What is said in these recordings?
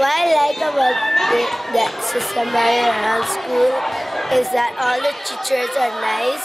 what I like about the, that Sister Marie Laurence School is that all the teachers are nice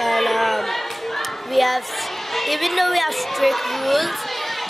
and um, we have, even though we have strict rules,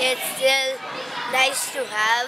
it's still nice to have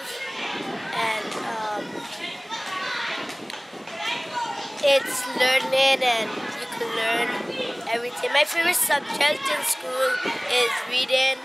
and um, it's learning and you can learn everything. My favorite subject in school is reading,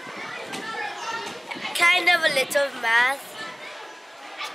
kind of a little math,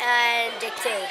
and dictate.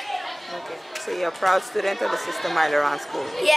Okay. So you're a proud student of the Sister Marie Laurence School. Yeah.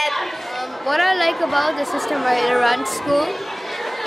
Um, what I like about the Sister Marie Laurence School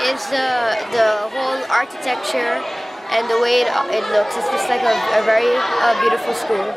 is the the whole architecture and the way it, it looks. It's just like a, a very uh, beautiful school.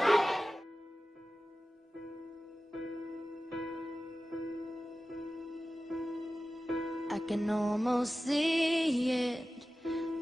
I can almost see it,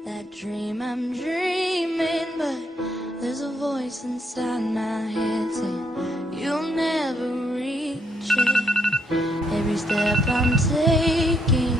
that dream I'm dreaming, but there's a voice inside my head saying you'll never reach it. Every step I'm taking,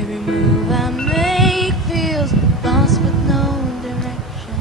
every move I make feels lost with no direction.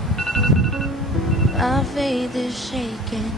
My faith is shaking,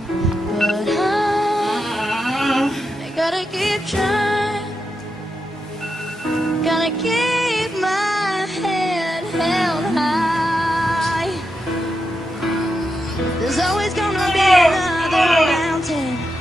but I, I gotta keep trying.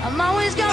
I'm always gonna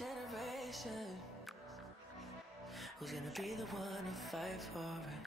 generation who's gonna be the one to fight for it.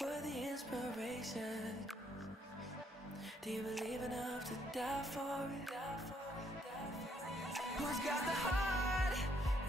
We're the inspiration. Do you believe enough to die for it? Who's got the heart?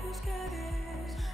Who's got it?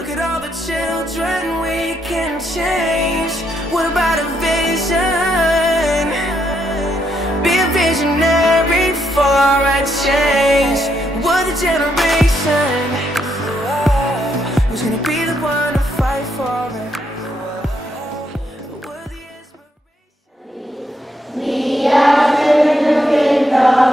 Look at all the children we can change. What about a vision?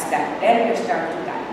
That's, that's that. Then you start to type.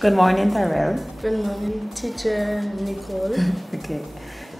Good morning, Tyrell. Good morning, teacher Nicole. Okay.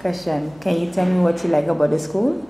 Question. Can you tell me what you like about the school?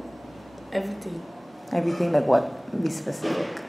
Everything. Everything like what? Be specific.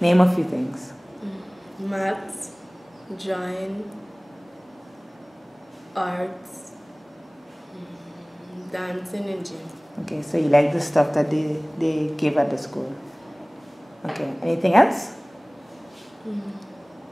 Name a few things. Maths, drawing, arts, mm, dancing and gym. Okay, so you like the stuff that they, they give at the school. Okay. Anything else?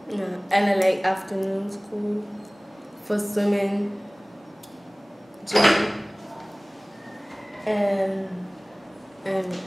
Yeah. And I like afternoon school for swimming, gym, and and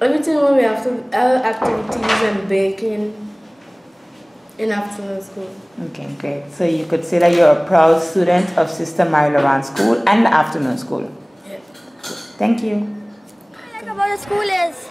everything when we have to uh, activities and baking in afternoon school. Okay, great. So you could say that you're a proud student of Sister Marie Laurence School and the afternoon school. Yeah. Thank you. What I like about the school is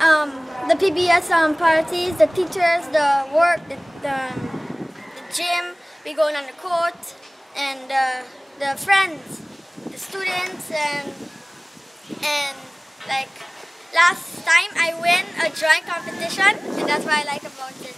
um, the PBS um, parties, the teachers, the work, the, the, the gym, we going on the court, and uh, the friends, the students, and and like last time I win a drawing competition, and that's what I like about it.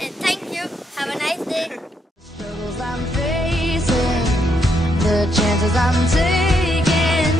And thank you. Have a nice day. struggles I'm facing, the chances I'm taking,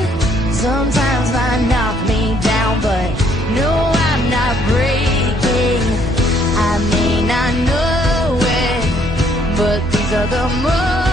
sometimes might knock me down, but no, I'm not breaking. I may not know it, but these are the moments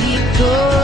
keep going,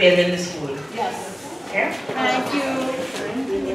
building the school. Yes. Yeah? Thank you.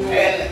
And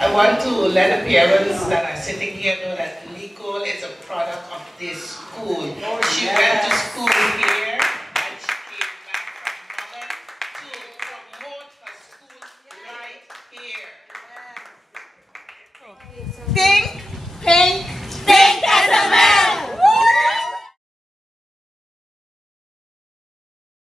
I want to let the parents that are sitting here know that Nicole is a product of this school. Oh, she went to school here